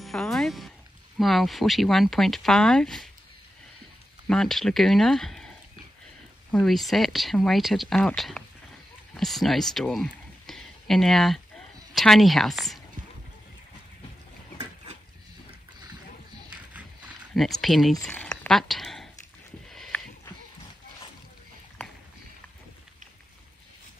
Day 5, mile 41.5, Mount Laguna, where we sat and waited out a snowstorm in our tiny house. And that's Penny's butt.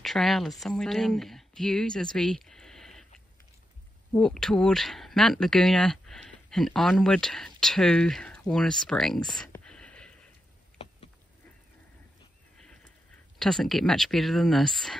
Trail is somewhere down there. Views as we walk toward Mount Laguna and onward to Warner Springs. Doesn't get much better than this.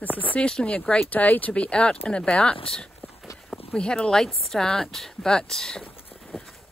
This is certainly a great day to be out and about. We had a late start, but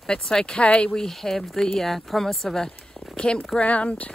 that's okay. We have the uh, promise of a campground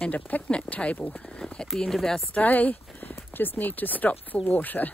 and a picnic table at the end of our stay. Just need to stop for water.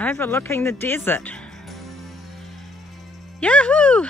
Overlooking the desert. Yahoo!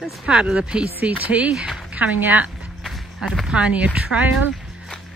This part of the PCT coming out out of Pioneer Trail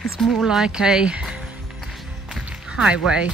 is more like a highway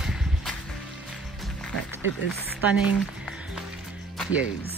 but it is stunning views.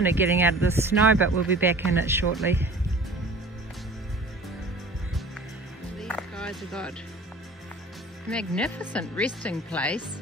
Kind of getting out of the snow, but we'll be back in it shortly. These guys have got a magnificent resting place,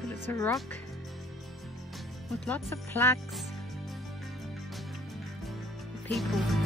but it's a rock with lots of plaques. People.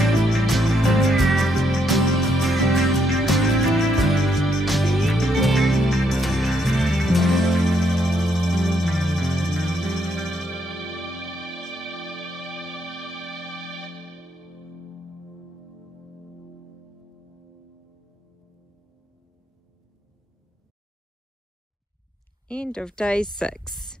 End of day six.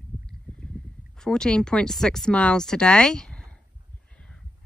14.6 miles today.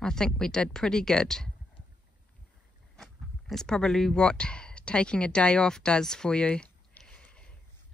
I think we did pretty good. That's probably what taking a day off does for you.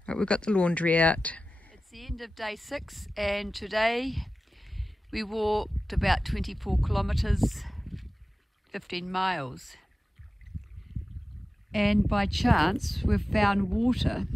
We've got the laundry out. It's the end of day six and today we walked about 24 kilometres, 15 miles. And by chance we've found water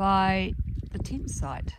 by the tent site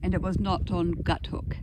and it was not on Guthook.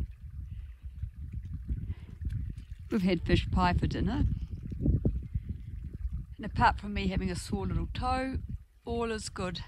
We've had fish pie for dinner and apart from me having a sore little toe, all is good.